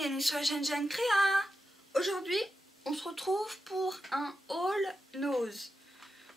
bienvenue sur la chaîne Créa Aujourd'hui, on se retrouve pour un haul nose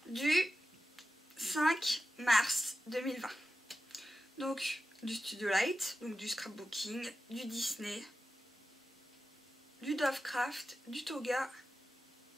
du 5 mars 2020. Donc, du Studio Light, donc du scrapbooking, du Disney, du Dovecraft, du Toga,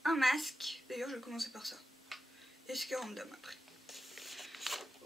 un masque, d'ailleurs je vais commencer par ça, et ce qui est random après.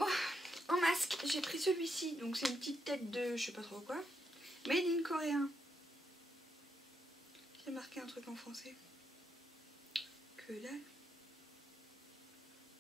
Oh, en masque, j'ai pris celui-ci, donc c'est une petite tête de je sais pas trop quoi, made in coréen. J'ai marqué un truc en français. Que dalle.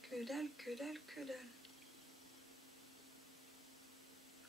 Que dalle, que dalle, que dalle.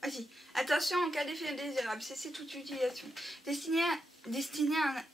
Ah attention en cas d'effet indésirable, cessez toute utilisation. Destiné à, destiné à, un,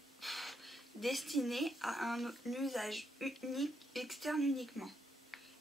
destiné à un usage unique, externe uniquement.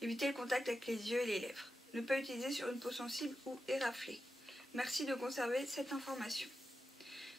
Évitez le contact avec les yeux et les lèvres. Ne pas utiliser sur une peau sensible ou éraflée. Merci de conserver cette information.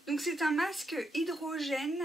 Donc c'est un masque hydrogène.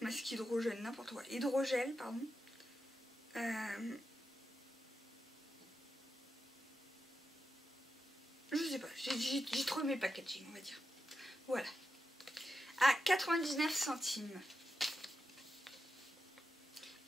Masque hydrogène, n'importe quoi. Hydrogel, pardon. Euh, je sais pas, j'ai trop aimé packaging, on va dire. Voilà. À 99 centimes.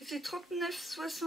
C'est 39,60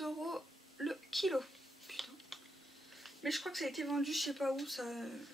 euros le kilo. Mais je crois que ça a été vendu, je sais pas où, ça.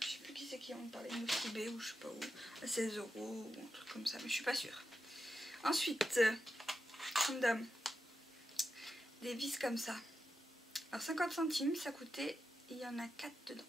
Je sais plus qui c'est qui en parlait, eBay ou je sais pas où, à 16 euros ou un truc comme ça, mais je suis pas sûre. Ensuite, comme dame, des vis comme ça. Alors 50 centimes, ça coûtait, il y en a 4 dedans.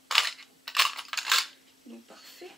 Donc parfait.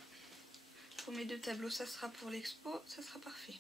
Pour mes deux tableaux, ça sera pour l'expo, ça sera parfait.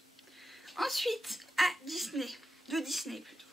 Ensuite, à Disney, de Disney plutôt.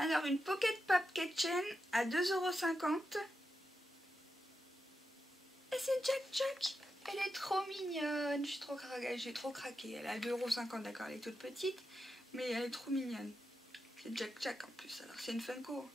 Alors une Pocket Pop Kitchen à 2,50€. Et c'est Jack Jack. Elle est trop mignonne. J'ai trop, trop craqué. Elle à 2,50€, d'accord, elle est toute petite. Mais elle est trop mignonne. C'est Jack Jack en plus. Alors c'est une Funko.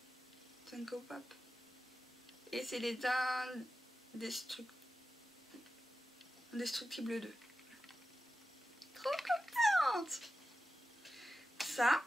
Funko Pop. Et c'est les Indestructibles 2. Trop contente Ça,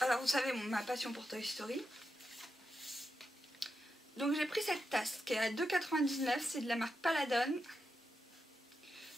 alors vous savez ma passion pour Toy Story. Donc j'ai pris cette tasse qui est à 2,99. C'est de la marque Paladon.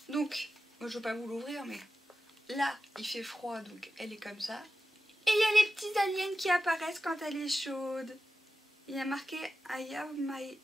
Donc, moi je ne veux pas vous l'ouvrir, mais là il fait froid donc elle est comme ça. Et il y a les petits aliens qui apparaissent quand elle est chaude. Il y a marqué I have my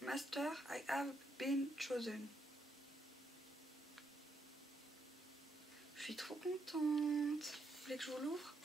master, I have been chosen. Je suis trop contente. Vous voulez que je vous l'ouvre?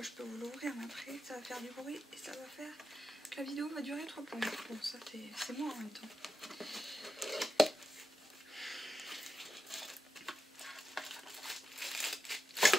Je peux vous l'ouvrir, mais après, ça va faire du bruit et ça va faire que la vidéo va durer trop longtemps. Bon, ça, c'est moi en même temps.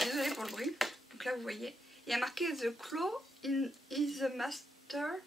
Désolée pour le bruit. Donc là, vous voyez, il y a marqué The claw in, is the master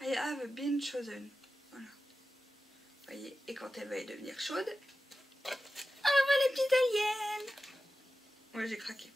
I have been chosen. Voilà. Vous voyez, et quand elle va devenir chaude, on va voir les petites aliens. Ouais, j'ai craqué.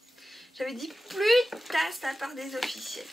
J'avais dit plus de tasses à part des officiels.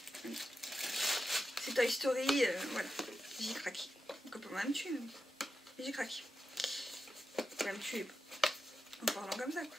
C'est Toy Story, euh, voilà. J'ai craqué. Donc on peut même tuer. J'ai craqué. On peut même tuer. En parlant comme ça, quoi.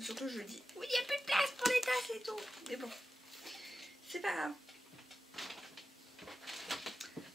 Surtout, je dis, oui, il n'y a plus de place pour les tasses et tout. Mais bon, c'est pas grave.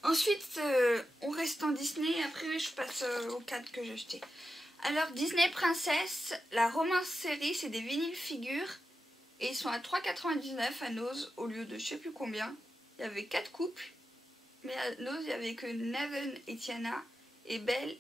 Ensuite, euh, on reste en Disney. Après, je passe euh, au cadre que j'ai acheté. Alors, Disney Princesse, la romance série, c'est des vinyles figures. Et ils sont à 3,99 à Nose au lieu de je sais plus combien. Il y avait 4 couples. Mais à Nose, il n'y avait que Naven et Tiana et Belle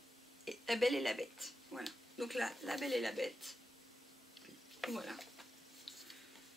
et La Belle et la Bête. Voilà. Donc là, La Belle et la Bête. Voilà.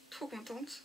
Trop contente.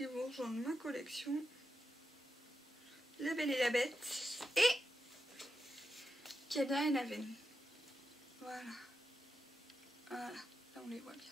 Ils vont rejoindre ma collection. La Belle et la Bête. Et Kiada et Naven. Voilà. Voilà, là on les voit bien.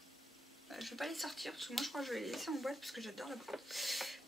Je euh, je vais pas les sortir parce que moi je crois que je vais les laisser en boîte parce que j'adore la boîte.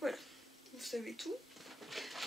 Voilà, vous savez tout.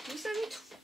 Vous savez tout.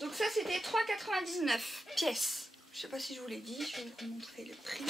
Donc ça c'était 3,99 pièces. Je sais pas si je vous l'ai dit, je vais vous montrer le prix.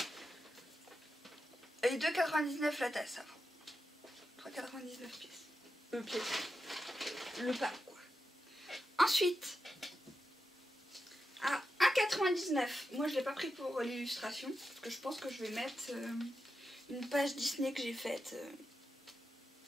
Et 2,99 la tasse avant. 3,99 pièces. Euh, pièces. Le pas quoi. Ensuite, 99. Moi, je l'ai pas pris pour l'illustration. Parce que je pense que je vais mettre euh, une page Disney que j'ai faite. Euh,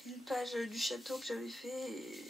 une page du château que j'avais fait.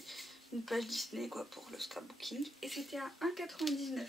une page Disney quoi pour le scrapbooking. Et c'était à 1,99.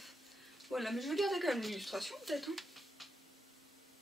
Voilà, mais je vais garder quand même l'illustration peut-être. Hein.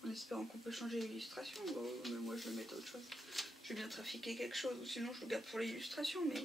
en espérant qu'on peut changer l'illustration. mais moi je vais mettre autre chose. Je vais bien trafiquer quelque chose ou sinon je le garde pour l'illustration. Mais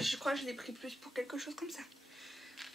je crois que je l'ai pris plus pour quelque chose comme ça.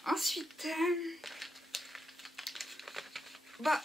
Ensuite, euh, bah,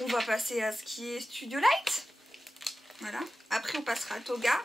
on va passer à ce qui est Studio Light. Voilà. Après, on passera à Toga.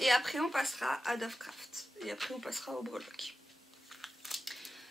Et après, on passera à Dovecraft. Et après, on passera au Breloque.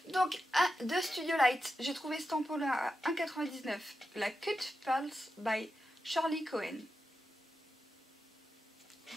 Donc, de Studio Light, j'ai trouvé ce tampon-là à 1,99. La Cut Pulse by Charlie Cohen.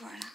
Voilà.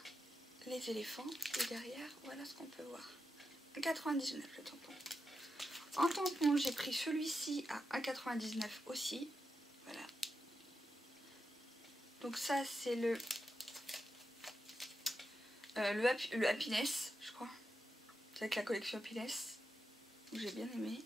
Les éléphants. Et derrière, voilà ce qu'on peut voir. 1,99 le tampon. En tampon, j'ai pris celui-ci à 1,99 aussi. Voilà. Donc ça, c'est le, euh, le, le, Happiness, je crois. C'est avec la collection Happiness. J'ai bien aimé.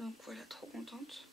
Donc voilà, trop contente.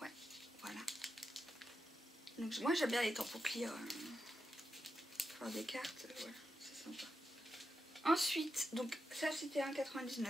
Ouais, voilà. Donc moi j'aime bien les tampons clear. Euh, des cartes, voilà, c'est sympa. Ensuite, donc ça c'était 1,99.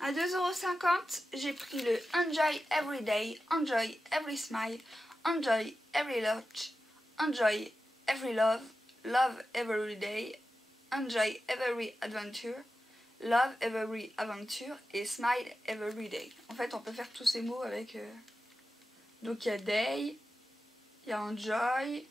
À 2,50€, j'ai pris le Enjoy Every Day, Enjoy Every Smile, Enjoy Every Lunch, Enjoy Every Love, Love Every Day, Enjoy Every Adventure, Love Every Adventure et Smile Every Day. En fait, on peut faire tous ces mots avec... Euh, donc il y a Day, il y a Enjoy,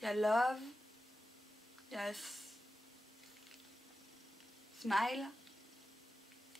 il y a Love, Smile.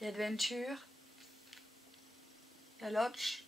Il y a Adventure. Il y a Lodge.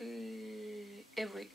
Et Every.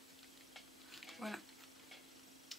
Voilà.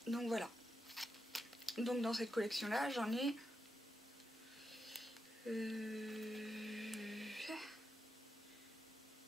Donc voilà. Donc dans cette collection là, j'en ai... Euh,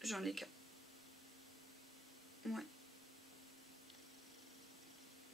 j'en ai qu'un. Ouais.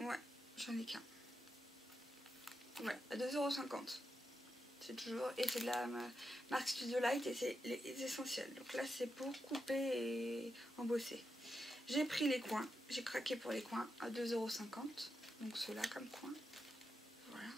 Ouais, j'en ai qu'un. Ouais, à 2,50€. C'est toujours. Et c'est de la marque Studio Light et c'est les essentiels. Donc là, c'est pour couper et embosser. J'ai pris les coins. J'ai craqué pour les coins à 2,50€. Donc ceux-là comme coin. Voilà.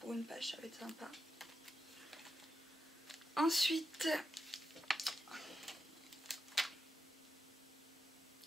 Pour une page, ça va être sympa. Ensuite,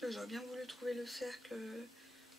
j'aurais bien voulu trouver le cercle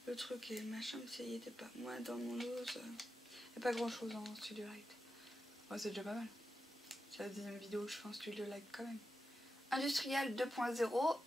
le truc et machin, mais ça y était pas. Moi, dans mon os, il n'y a pas grand chose en studio light. Ouais, c'est déjà pas mal. C'est la deuxième vidéo que je fais en studio light quand même. Industrial 2.0,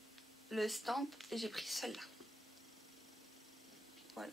le stamp, et j'ai pris celle-là. Voilà.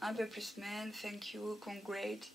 Un peu plus man, thank you, congrats,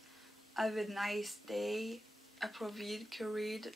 have a nice day, approved, curried,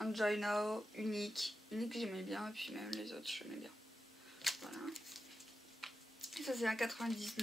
enjoy now, unique. Unique j'aimais bien, et puis même les autres j'aimais bien. Voilà. Ça c'est 1,99.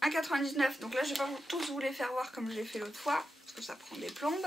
1,99. Donc là je vais pas tous vous les faire voir comme je l'ai fait l'autre fois. Parce que ça prend des plombes.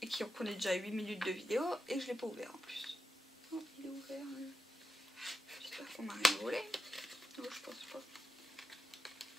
Et qui prenait déjà 8 minutes de vidéo. Et je l'ai pas ouvert en plus. Oh il est ouvert. J'espère qu'on m'a rien volé. Non je pense pas.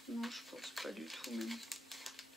Non je pense pas du tout même.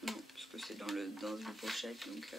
Non parce que c'est dans, le, dans une pochette donc euh,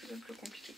c'est un peu compliqué.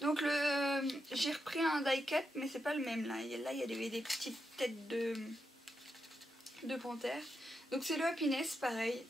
Donc le j'ai repris un die cut mais c'est pas le même là. Là il y a des petites têtes de de panthère. Donc c'est le Happiness, pareil.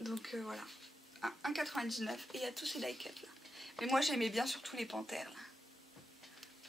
Donc euh, voilà, 1,99 et il y a tous ces die là. Mais moi j'aimais bien surtout les panthères là.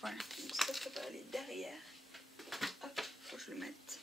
Voilà, donc ça, ça peut aller derrière. Hop, faut que je le mette.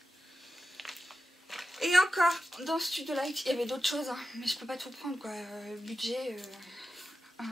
Et encore, dans Studio Light, il y avait d'autres choses, hein. mais je peux pas tout prendre quoi. Euh, budget. Euh,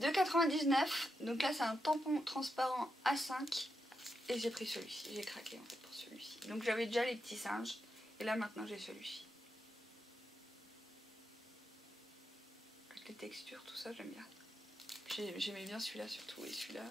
2,99. Donc là, c'est un tampon transparent A5. Et j'ai pris celui-ci. J'ai craqué en fait pour celui-ci. Donc j'avais déjà les petits singes. Et là maintenant j'ai celui-ci. Avec les textures, tout ça, j'aime bien. J'aimais bien celui-là surtout. Et celui-là.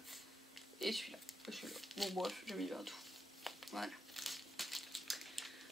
Et celui-là. Celui bon bref, j'aimais bien tout. Voilà.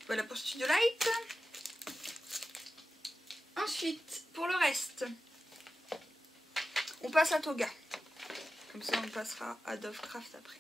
Voilà pour Studio Light. Ensuite, pour le reste, on passe à Toga. Comme ça, on passera à Dovecraft après.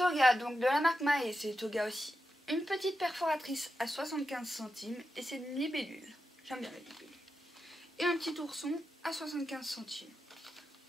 Toga, donc de la marque Mae, c'est Toga aussi. Une petite perforatrice à 75 centimes et c'est une libellule. J'aime bien la libellule. Et un petit ourson à 75 centimes.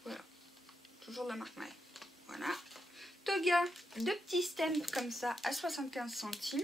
Voilà. Toujours de la marque Mae. Voilà. Toga, deux petits stems comme ça à 75 centimes.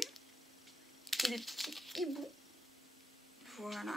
Et des petits hiboux. Voilà.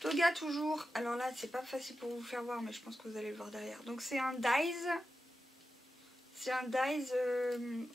Toga toujours. Alors là, c'est pas facile pour vous faire voir, mais je pense que vous allez le voir derrière. Donc c'est un Dice. C'est un Dice euh,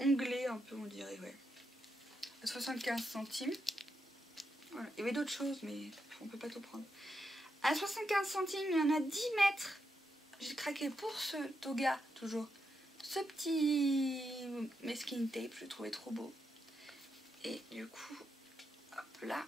un peu, on dirait, ouais. À 75 centimes. Voilà. Il y avait d'autres choses, mais on peut pas tout prendre. À 75 centimes, il y en a 10 mètres. J'ai craqué pour ce toga, toujours. Ce petit mesquine tape, je le trouvais trop beau. Et du coup, hop là.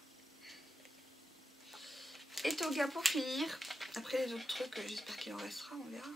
Et toga pour finir. Après les autres trucs, j'espère qu'il en restera, on verra.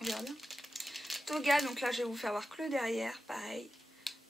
On verra bien. Toga, donc là je vais vous faire voir que le derrière, pareil.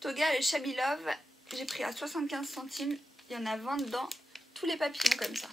Toga, le Shabby Love, j'ai pris à 75 centimes. Il y en a 20 dedans. Tous les papillons comme ça.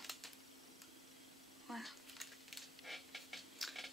Voilà.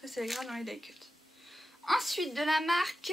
Ça c'est gras dans les die cut. Ensuite de la marque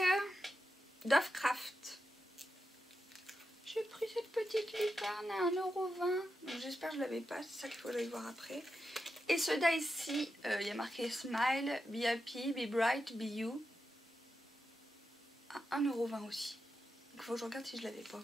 Dovecraft. J'ai pris cette petite licorne à 1,20€. J'espère que je l'avais pas, c'est ça qu'il aller voir après. Et ce ici, euh, il y a marqué Smile, Be Happy, Be Bright, Be You. À 1,20€ aussi. Donc il faut que je regarde si je l'avais pas.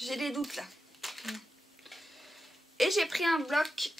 J'ai des doutes là. Et j'ai pris un bloc.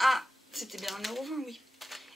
Ah, c'était bien 1,20€, oui.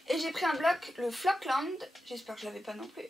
Et j'ai pris un bloc, le Flockland. J'espère que je l'avais pas non plus.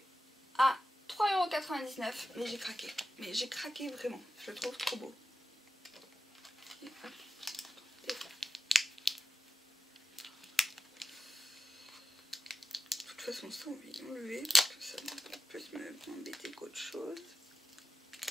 À 3,99€. Mais j'ai craqué. Mais j'ai craqué vraiment. Je le trouve trop beau. Toute façon, ça, on va enlever parce que ça va plus m'embêter qu'autre chose.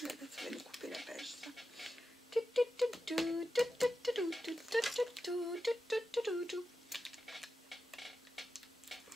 Ça va nous couper la page, ça.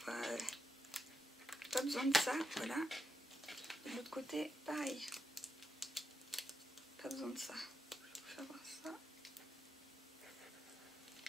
Voilà. Pas besoin de ça, voilà. De l'autre côté, pareil. Pas besoin de ça. Je vais vous faire voir ça.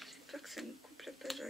J'ai peur que ça nous coupe la page.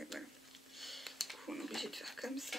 On est obligé de faire comme ça.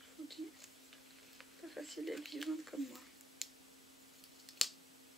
Je vous dis, pas facile d'être vivante comme moi.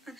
Voilà.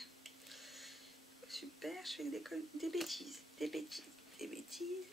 Super, je fais des, bêtises, des bêtises, des bêtises.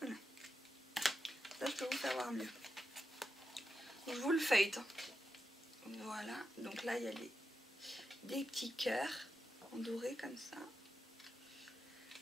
Voilà. Là, je peux vous faire mieux. Je vous le feuillete. Voilà. Donc là, il y a des, des petits cœurs en doré comme ça.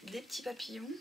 Des petits papillons.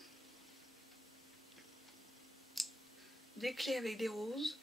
Des clés avec des roses.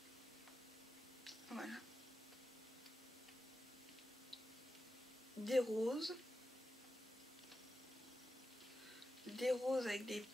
Des roses. Des roses avec des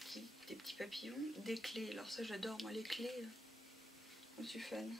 petits, papillons. Des clés. Alors ça, j'adore. Moi, les clés, je suis fan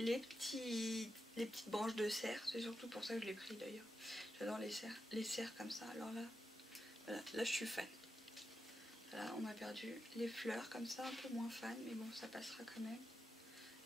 les, petits, les petites branches de cerf. C'est surtout pour ça que je l'ai pris d'ailleurs. J'adore les cerfs, les cerfs comme ça. Alors là, voilà, là je suis fan. Là, on m'a perdu les fleurs comme ça, un peu moins fan, mais bon, ça passera quand même.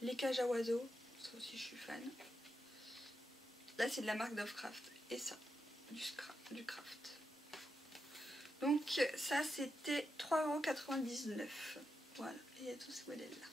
Les cages à oiseaux, ça aussi je suis fan. Là, c'est de la marque Dovecraft. Et ça, du, du craft. Donc, ça, c'était 3,99€. Voilà, il y a tous ces modèles-là.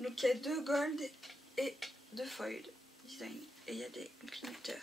Donc il y a deux gold et deux foil design. Et il y a des glitter.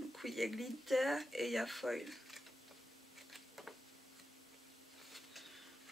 Donc oui, il y a glitter et il y a foil.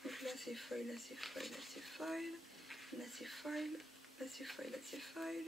Donc là c'est foil, là c'est foil, là c'est foil. Là c'est foil, là c'est foil, là c'est foil.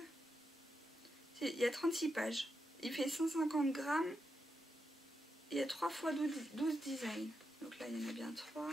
Il y a 36 pages. Il fait 150 grammes. Il y a 3 fois 12, 12 designs. Donc là il y en a bien 3.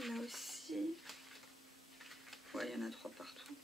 Là aussi il y en a trois partout.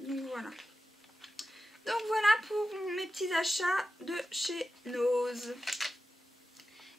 Donc voilà. Donc voilà pour mes petits achats de chez Nose.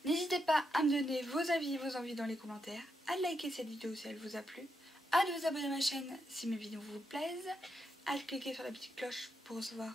N'hésitez pas à me donner vos avis et vos envies dans les commentaires, à liker cette vidéo si elle vous a plu, à vous abonner à ma chaîne si mes vidéos vous plaisent, à cliquer sur la petite cloche pour recevoir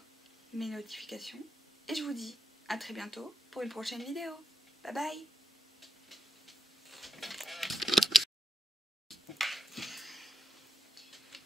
mes notifications. Et je vous dis à très bientôt pour une prochaine vidéo. Bye bye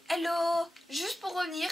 Hello Juste pour revenir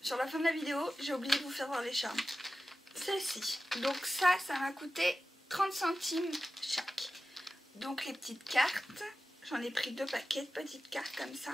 sur la fin de la vidéo, j'ai oublié de vous faire voir les charmes. Celle-ci. Donc ça, ça m'a coûté 30 centimes chaque donc les petites cartes. J'en ai pris deux paquets de petites cartes comme ça.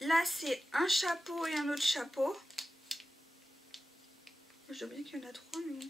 Là, c'est un chapeau et un autre chapeau. J'ai oublié qu'il y en a trois, mais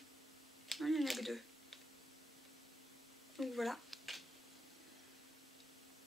non, il n'y en a que deux. Donc voilà.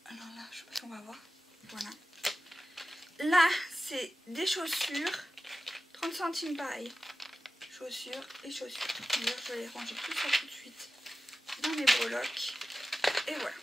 Alors là, je sais pas si on va voir. Voilà. Là, c'est des chaussures. 30 centimes pareil. Chaussures et chaussures. Je vais les ranger tout ça tout de suite dans mes breloques. Et voilà.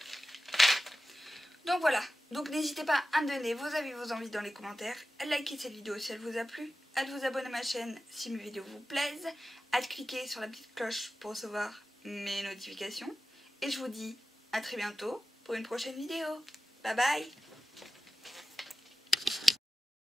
Donc voilà. Donc n'hésitez pas à me donner vos avis, vos envies dans les commentaires. À liker cette vidéo si elle vous a plu. À vous abonner à ma chaîne si mes vidéos vous plaisent. À cliquer sur la petite cloche pour recevoir mes notifications. Et je vous dis à très bientôt pour une prochaine vidéo. Bye bye